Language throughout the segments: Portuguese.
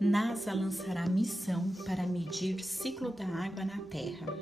NASA lançará missão para medir ciclo da água na Terra.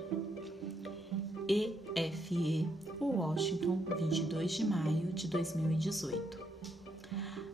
EFE, Washington, 22 de maio de 2018.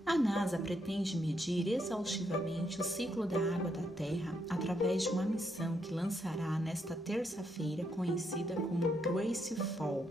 A NASA pretende medir exaustivamente o ciclo da água da Terra através de uma missão que lançará nesta terça-feira, conhecida como Grace Fall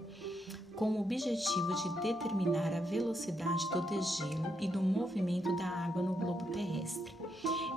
com o objetivo de determinar a velocidade do degelo e do movimento da água no globo terrestre.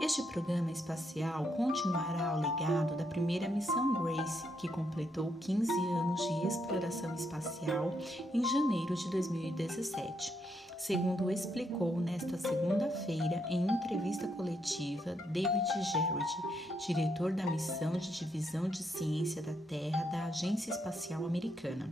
Este programa espacial continuará o legado da primeira missão Grace, que completou 15 anos de exploração espacial em janeiro de 2017. Segundo explicou nesta segunda-feira em entrevista coletiva David Gerard, diretor da missão de divisão de ciência da Terra da Agência Espacial Americana.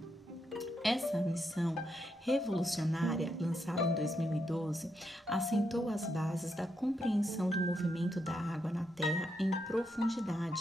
Essa missão revolucionária, lançada em 2012, assentou as bases da compreensão do movimento da água na Terra em profundidade,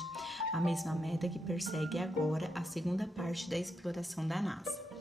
a mesma meta que persegue agora a segunda parte da exploração da NASA.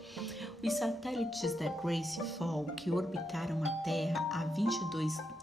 Os satélites da Grace Fall, que orbitaram a Terra a, 22, a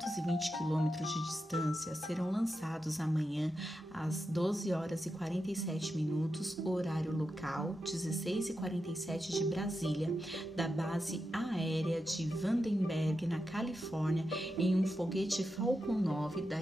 220 quilômetros de distância, serão lançados amanhã às 12 horas e 47 minutos, horário local, 16 e 47 de Brasília, da base aérea de Vandenberg, na Califórnia, em um foguete Falcon 9 da,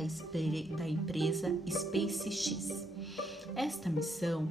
da empresa SpaceX. Esta missão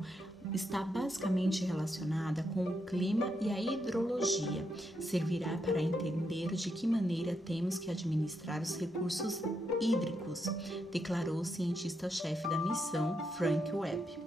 está basicamente relacionada com o clima e a hidrologia. Servirá para entender de que maneira temos que administrar os recursos hídricos, declarou o cientista-chefe da missão, Frank Webb.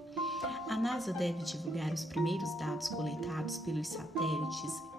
A NASA deve divulgar os primeiros dados coletados pelos satélites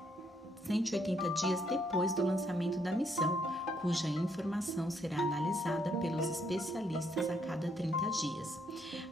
180 dias depois do lançamento da missão, cuja informação será analisada pelos especialistas a cada 30 dias.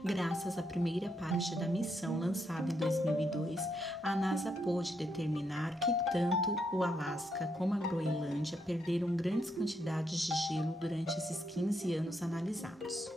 Graças à primeira parte da missão lançada em 2002, a NASA pôde determinar que tanto o Alasca como a Groenlândia perderam grandes quantidades de gelo durante esses 15 anos analisados.